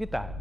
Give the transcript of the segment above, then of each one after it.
Вітаю!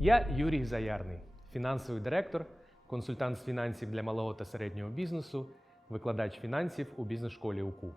Я Юрій Заярний, фінансовий директор, консультант з фінансів для малого та середнього бізнесу, викладач фінансів у бізнес-школі УКУ.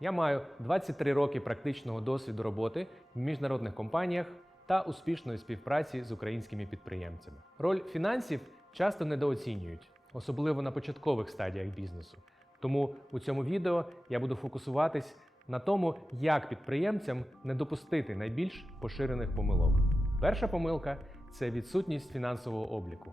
Я маю 23 роки практичного досвіду роботи в міжнародних компаніях та успішної співпраці з українськими підприємцями. Роль фінансів часто недооцінюють, особливо на початкових стадіях бізнесу. Тому у цьому відео я буду фокусуватись на тому, як підприємцям не допустити найбільш поширених помилок. Перша помилка це відсутність фінансового обліку.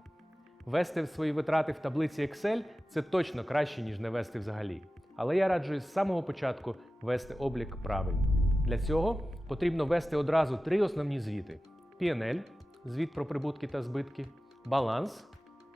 Вести свої витрати в таблиці Excel це точно краще, ніж не вести взагалі. Але я раджу з самого початку вести облік правильно. Для цього потрібно вести одразу три основні звіти: P&L – звіт про прибутки та збитки, баланс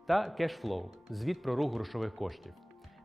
та кешфлоу – звіт про рух грошових коштів.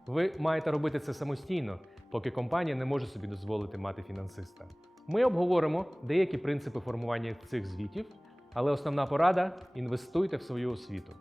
Ви маєте робити це самостійно, поки компанія не може собі дозволити мати фінансиста. Ми обговоримо деякі принципи формування цих звітів, але основна порада інвестуйте в свою освіту.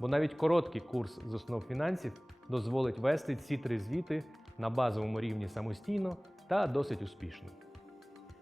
Бо навіть короткий курс з основ фінансів дозволить вести ці три звіти на базовому рівні самостійно та досить успішно.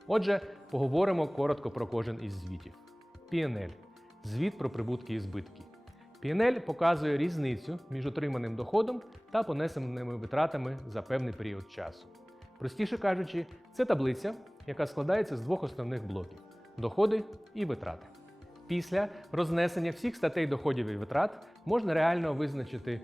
Отже, поговоримо коротко про кожен із звітів. P&L – звіт про прибутки і збитки. P&L показує різницю між отриманим доходом та понесеними витратами за певний період часу. Простіше кажучи, це таблиця, яка складається з двох основних блоків доходи і витрати. Після рознесення всіх статей доходів і витрат можна реально визначити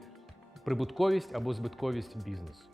прибутковість або збитковість бізнесу.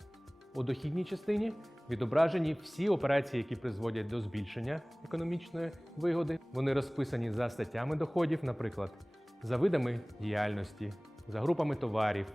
У дохідній частині відображені всі операції, які призводять до збільшення економічної вигоди. Вони розписані за статтями доходів, наприклад, за видами діяльності, за групами товарів,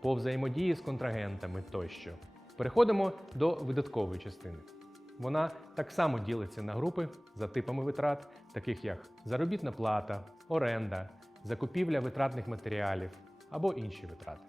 по взаємодії з контрагентами тощо. Переходимо до видаткової частини. Вона так само ділиться на групи за типами витрат, таких як заробітна плата, оренда, закупівля витратних матеріалів або інші витрати.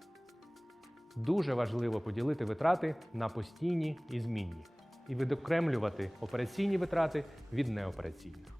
Дуже важливо поділити витрати на постійні і змінні і відокремлювати операційні витрати від неопераційних.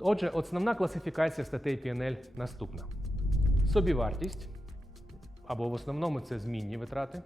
Отже, основна класифікація статей P&L наступна: собівартість, або в основному це змінні витрати,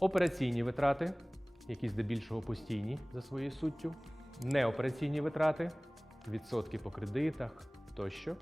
операційні витрати, які здебільшого постійні за своєю суттю, неопераційні витрати, відсотки по кредитах тощо,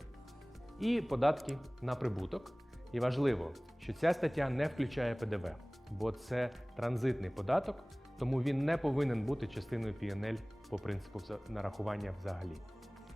і податки на прибуток. І важливо, що ця стаття не включає ПДВ, бо це транзитний податок, тому він не повинен бути частиною P&L по принципу нарахування взагалі.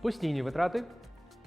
Постійні витрати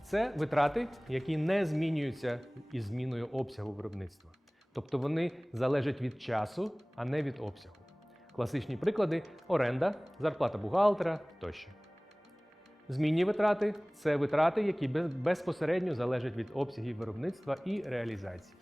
це витрати, які не змінюються із зміною обсягу виробництва. Тобто вони залежать від часу, а не від обсягу. Класичні приклади оренда, зарплата бухгалтера тощо. Змінні витрати це витрати, які безпосередньо залежать від обсягів виробництва і реалізації.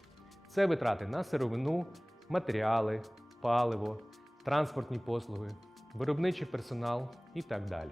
Це витрати на сировину, матеріали, паливо, транспортні послуги, виробничий персонал і так далі.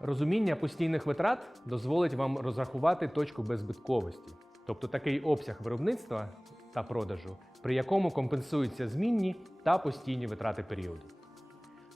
Розуміння постійних витрат дозволить вам розрахувати точку беззбитковості, тобто такий обсяг виробництва та продажу, при якому компенсуються змінні та постійні витрати періоду.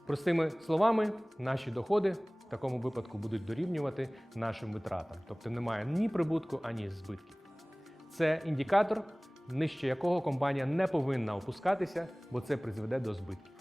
Простими словами, наші доходи в такому випадку будуть дорівнювати нашим витратам, тобто немає ні прибутку, ані збитків. Це індикатор, нижче якого компанія не повинна опускатися, бо це призведе до збитків.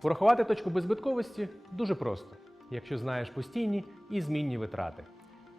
Порахувати точку беззбитковості дуже просто, якщо знаєш постійні і змінні витрати,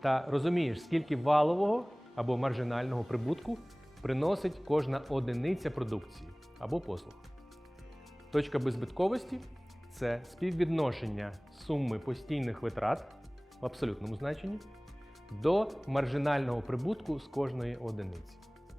та розумієш, скільки валового або маржинального прибутку приносить кожна одиниця продукції або послуг. Точка беззбитковості це співвідношення суми постійних витрат в абсолютному значенні до маржинального прибутку з кожної одиниці.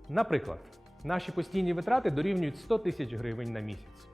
Наприклад, наші постійні витрати дорівнюють 100 тисяч гривень на місяць.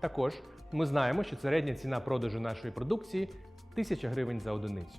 Також ми знаємо, що середня ціна продажу нашої продукції 1000 гривень за одиницю.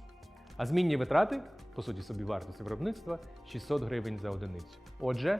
А змінні витрати, по суті собі вартості виробництва, 600 гривень за одиницю. Отже,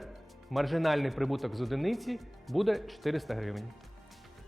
маржинальний прибуток з одиниці буде 400 гривень.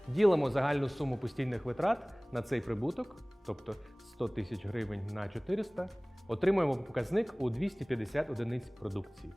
Ділимо загальну суму постійних витрат на цей прибуток, тобто 100 тисяч гривень на 400, отримуємо показник у 250 одиниць продукції.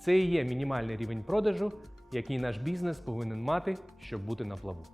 Це і є мінімальний рівень продажу, який наш бізнес повинен мати, щоб бути на плаву.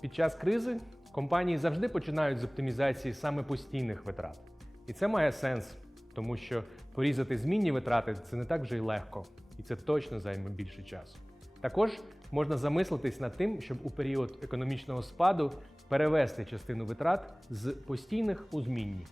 Під час кризи компанії завжди починають з оптимізації саме постійних витрат. І це має сенс, тому що порізати змінні витрати це не так вже й легко, і це точно займе більше часу. Також можна замислитись над тим, щоб у період економічного спаду перевести частину витрат з постійних у змінні.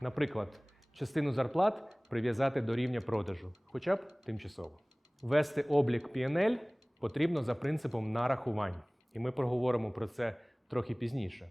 Наприклад, частину зарплат прив'язати до рівня продажу, хоча б тимчасово. Вести облік P&L потрібно за принципом нарахувань, і ми проговоримо про це трохи пізніше.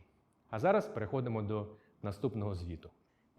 А зараз переходимо до наступного звіту.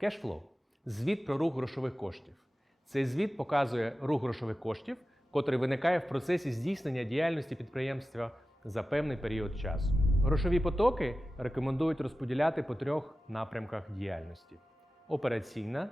Кешфлоу звіт про рух грошових коштів. Цей звіт показує рух грошових коштів, котрий виникає в процесі здійснення діяльності підприємства за певний період часу. Грошові потоки рекомендують розподіляти по трьох напрямках діяльності: операційна,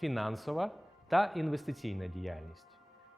фінансова та інвестиційна діяльність.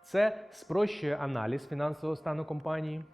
Це спрощує аналіз фінансового стану компанії,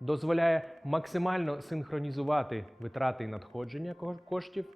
дозволяє максимально синхронізувати витрати і надходження коштів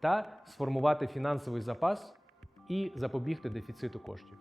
та сформувати фінансовий запас і запобігти дефіциту коштів,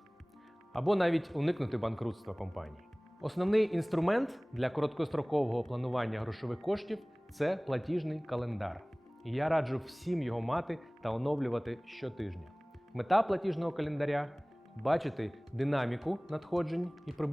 або навіть уникнути банкрутства компанії. Основний інструмент для короткострокового планування грошових коштів це платіжний календар. І я раджу всім його мати та оновлювати щотижня. Мета платіжного календаря бачити динаміку надходжень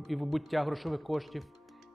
і вибуття грошових коштів,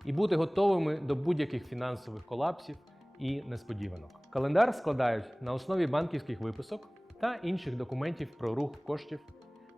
і бути готовими до будь-яких фінансових колапсів і несподіванок. Календар складають на основі банківських виписок та інших документів про рух коштів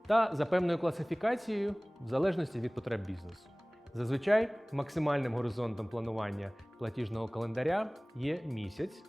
та за певною класифікацією в залежності від потреб бізнесу. Зазвичай максимальним горизонтом планування платіжного календаря є місяць,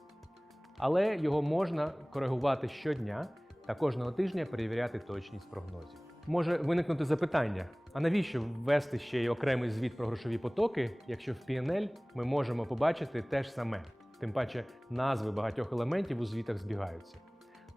але його можна коригувати щодня та кожного тижня перевіряти точність прогнозів. Може виникнути запитання: а навіщо ввести ще й окремий звіт про грошові потоки, якщо в PNL ми можемо побачити те ж саме, тим паче назви багатьох елементів у звітах збігаються?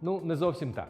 Ну, не зовсім так.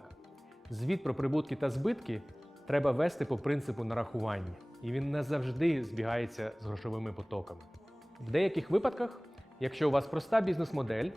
Звіт про прибутки та збитки треба вести по принципу нарахування, і він не завжди збігається з грошовими потоками. В деяких випадках, якщо у вас проста бізнес-модель,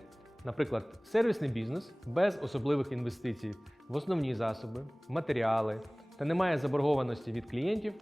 наприклад, сервісний бізнес без особливих інвестицій в основні засоби, матеріали та немає заборгованості від клієнтів,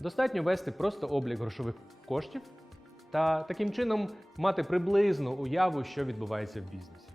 достатньо вести просто облік грошових коштів та таким чином мати приблизну уяву, що відбувається в бізнесі.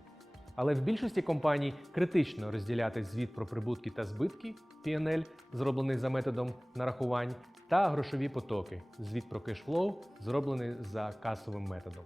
Але в більшості компаній критично розділяти звіт про прибутки та збитки P&L, зроблений за методом нарахувань, та грошові потоки, звіт про кешфлоу, зроблений за касовим методом.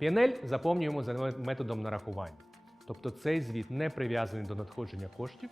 P&L заповнюємо за методом нарахувань. Тобто цей звіт не прив'язаний до надходження коштів,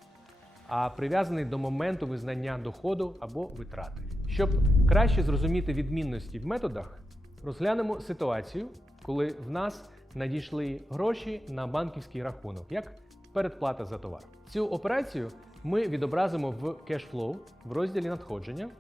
а прив'язаний до моменту визнання доходу або витрати. Щоб краще зрозуміти відмінності в методах, розглянемо ситуацію, коли в нас надійшли гроші на банківський рахунок, як передплата за товар. Цю операцію ми відобразимо в Cashflow в розділі надходження,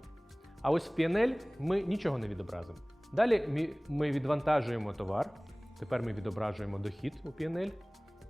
а ось в PNL ми нічого не відобразимо. Далі ми- відвантажуємо товар, тепер ми відображуємо дохід у PNL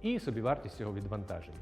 і собівартість цього відвантаження.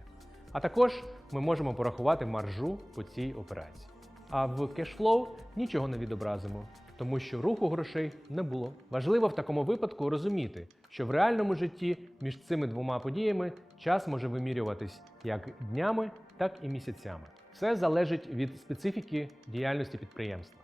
А також ми можемо порахувати маржу по цій операції. А в кешфлоу нічого не відобразимо, тому що руху грошей не було. Важливо в такому випадку розуміти, що в реальному житті між цими двома подіями час може вимірюватись як днями, так і місяцями. Все залежить від специфіки діяльності підприємства.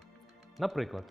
Наприклад,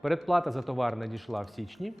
передплата за товар надійшла в січні,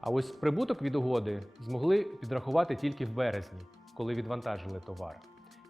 а ось прибуток від угоди змогли підрахувати тільки в березні, коли відвантажили товар.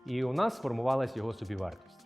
І у нас сформувалась його собівартість.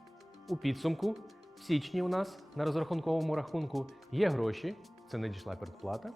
У підсумку, в січні у нас на розрахунковому рахунку є гроші, це надійшла передплата.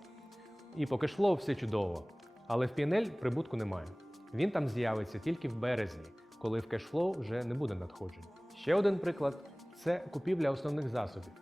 І по кешфлоу все чудово. Але в PNL прибутку немає. Він там з'явиться тільки в березні, коли в кешфлоу вже не буде надходжень. Ще один приклад це купівля основних засобів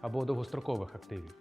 або довгострокових активів.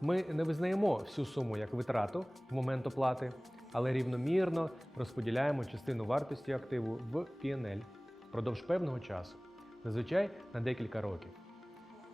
Ми не визнаємо всю суму як витрату в момент оплати, але рівномірно розподіляємо частину вартості активу в PNL впродовж певного часу, зазвичай на декілька років.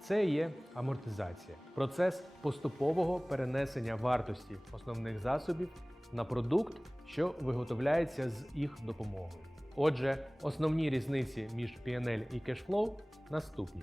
Це є амортизація, процес поступового перенесення вартості основних засобів на продукт, що виготовляється з їх допомогою. Отже, основні різниці між PNL і Cashflow наступні: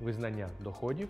визнання доходів,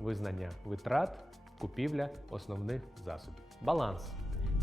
визнання витрат, купівля основних засобів. Баланс.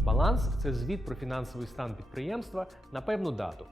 Баланс це звіт про фінансовий стан підприємства на певну дату,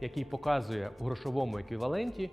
який показує у грошовому еквіваленті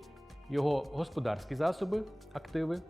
його господарські засоби, активи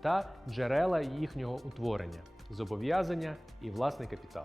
та джерела їхнього утворення, зобов'язання і власний капітал.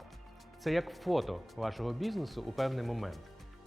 Це як фото вашого бізнесу у певний момент,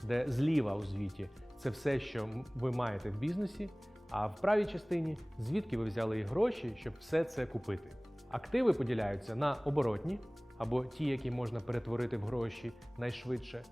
де зліва у звіті це все, що ви маєте в бізнесі, а в правій частині звідки ви взяли і гроші, щоб все це купити. Активи поділяються на оборотні або ті, які можна перетворити в гроші найшвидше.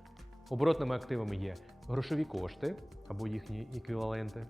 Оборотними активами є грошові кошти або їхні еквіваленти,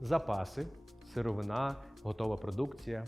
запаси сировина, готова продукція,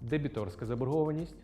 дебіторська заборгованість,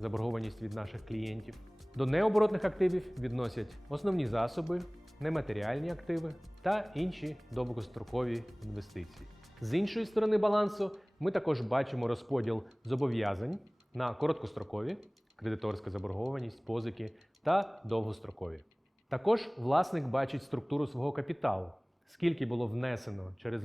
заборгованість від наших клієнтів. До необоротних активів відносять основні засоби, нематеріальні активи та інші довгострокові інвестиції. З іншої сторони балансу ми також бачимо розподіл зобов'язань на короткострокові, кредиторська заборгованість, позики та довгострокові. Також власник бачить структуру свого капіталу, скільки було внесено через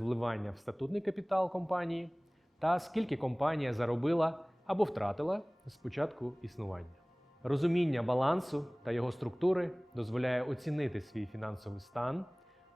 вливання в статутний капітал компанії, та скільки компанія заробила або втратила з початку існування. Розуміння балансу та його структури дозволяє оцінити свій фінансовий стан,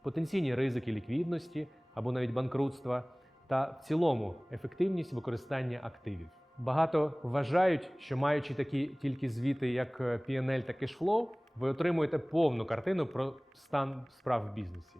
потенційні ризики ліквідності або навіть банкрутства та в цілому ефективність використання активів. Багато вважають, що маючи такі тільки звіти, як е, P&L та Cashflow, ви отримуєте повну картину про стан справ в бізнесі.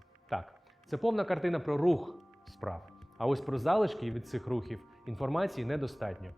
Це повна картина про рух справ. А ось про залишки від цих рухів інформації недостатньо.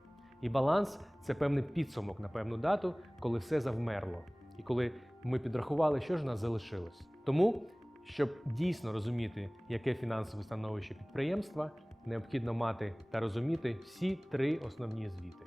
І баланс це певний підсумок на певну дату, коли все завмерло, і коли ми підрахували, що ж в нас залишилось. Тому, щоб дійсно розуміти, яке фінансове становище підприємства, необхідно мати та розуміти всі три основні звіти.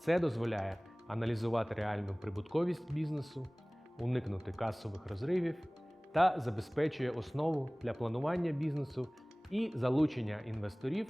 Це дозволяє аналізувати реальну прибутковість бізнесу, уникнути касових розривів та забезпечує основу для планування бізнесу і залучення інвесторів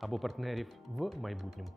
або партнерів в майбутньому.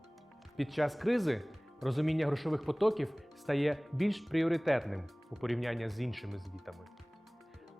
Під час кризи розуміння грошових потоків стає більш пріоритетним у порівнянні з іншими звітами.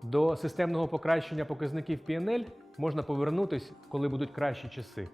До системного покращення показників P&L можна повернутись, коли будуть кращі часи.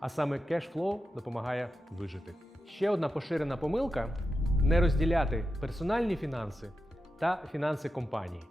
А саме кешфлоу допомагає вижити. Ще одна поширена помилка не розділяти персональні фінанси та фінанси компанії.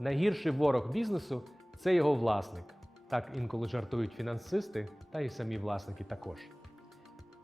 Найгірший ворог бізнесу це його власник. Так інколи жартують фінансисти та і самі власники також.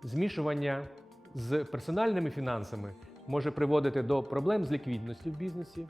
Змішування з персональними фінансами може приводити до проблем з ліквідністю в бізнесі,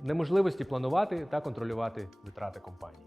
неможливості планувати та контролювати витрати компанії.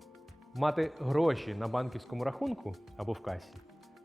Мати гроші на банківському рахунку або в касі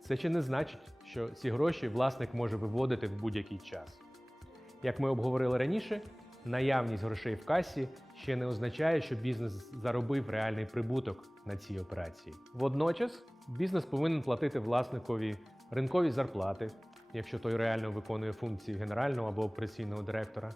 це ще не значить, що ці гроші власник може виводити в будь-який час. Як ми обговорили раніше, наявність грошей в касі ще не означає, що бізнес заробив реальний прибуток на цій операції. Водночас бізнес повинен платити власникові ринкові зарплати, якщо той реально виконує функції генерального або операційного директора.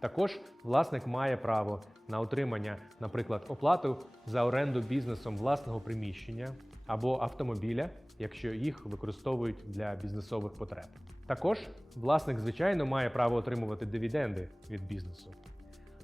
Також власник має право на отримання, наприклад, оплату за оренду бізнесом власного приміщення або автомобіля, якщо їх використовують для бізнесових потреб. Також власник, звичайно, має право отримувати дивіденди від бізнесу.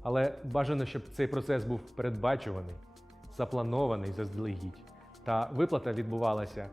Але бажано, щоб цей процес був передбачуваний, запланований заздалегідь, та виплата відбувалася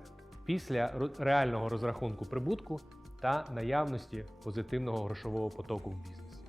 після реального розрахунку прибутку та наявності позитивного грошового потоку в бізнесі.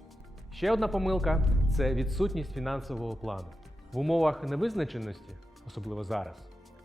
Ще одна помилка це відсутність фінансового плану. В умовах невизначеності, особливо зараз,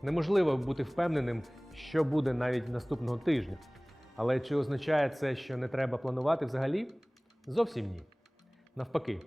неможливо бути впевненим, що буде навіть наступного тижня. Але чи означає це, що не треба планувати взагалі? Зовсім ні. Навпаки,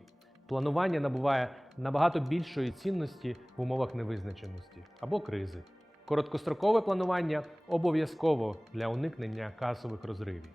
планування набуває набагато більшої цінності в умовах невизначеності або кризи. Короткострокове планування обов'язково для уникнення касових розривів.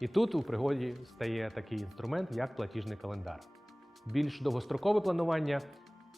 І тут у пригоді стає такий інструмент, як платіжний календар. Більш довгострокове планування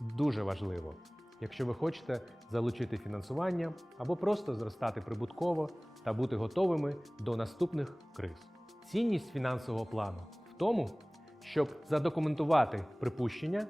дуже важливо, якщо ви хочете залучити фінансування або просто зростати прибутково та бути готовими до наступних криз. Цінність фінансового плану в тому, щоб задокументувати припущення,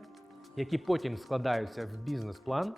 які потім складаються в бізнес-план,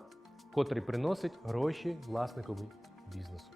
котрий приносить гроші власникові бізнесу.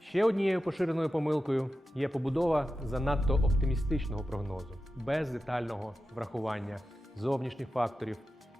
Ще однією поширеною помилкою є побудова занадто оптимістичного прогнозу, без детального врахування зовнішніх факторів,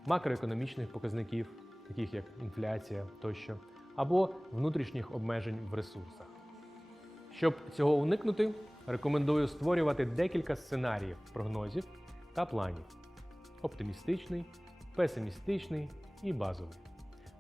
макроекономічних показників, таких як інфляція тощо, або внутрішніх обмежень в ресурсах. Щоб цього уникнути, рекомендую створювати декілька сценаріїв прогнозів та планів: оптимістичний, песимістичний і базовий.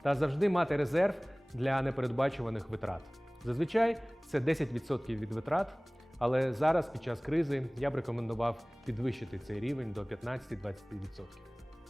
Та завжди мати резерв для непередбачуваних витрат. Зазвичай це 10% від витрат, але зараз під час кризи я б рекомендував підвищити цей рівень до 15-20%.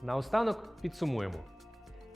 Наостанок підсумуємо.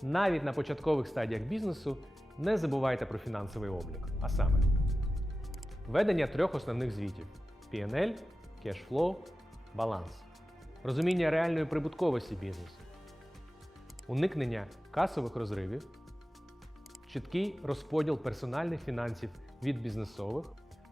Навіть на початкових стадіях бізнесу не забувайте про фінансовий облік, а саме ведення трьох основних звітів: P&L, Cashflow, баланс, розуміння реальної прибутковості бізнесу, уникнення касових розривів, чіткий розподіл персональних фінансів від бізнесових,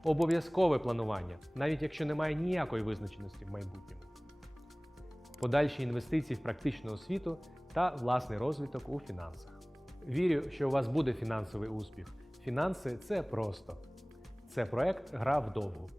обов'язкове планування, навіть якщо немає ніякої визначеності в майбутньому, подальші інвестиції в практичну освіту та власний розвиток у фінансах. Вірю, що у вас буде фінансовий успіх. Фінанси це просто. Це проект Гра вдовгу.